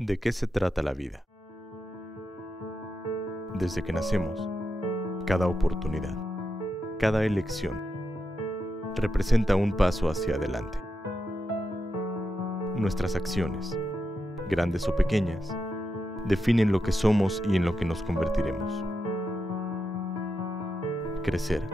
¿De qué se trata la vida? Desde que nacemos, cada oportunidad, cada elección, representa un paso hacia adelante. Nuestras acciones, grandes o pequeñas, definen lo que somos y en lo que nos convertiremos. Crecer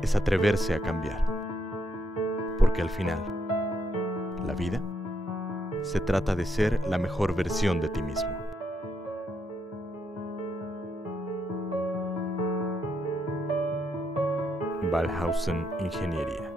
es atreverse a cambiar, porque al final, la vida se trata de ser la mejor versión de ti mismo. Valhausen Ingeniería.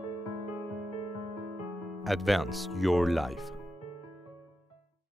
Advance your life.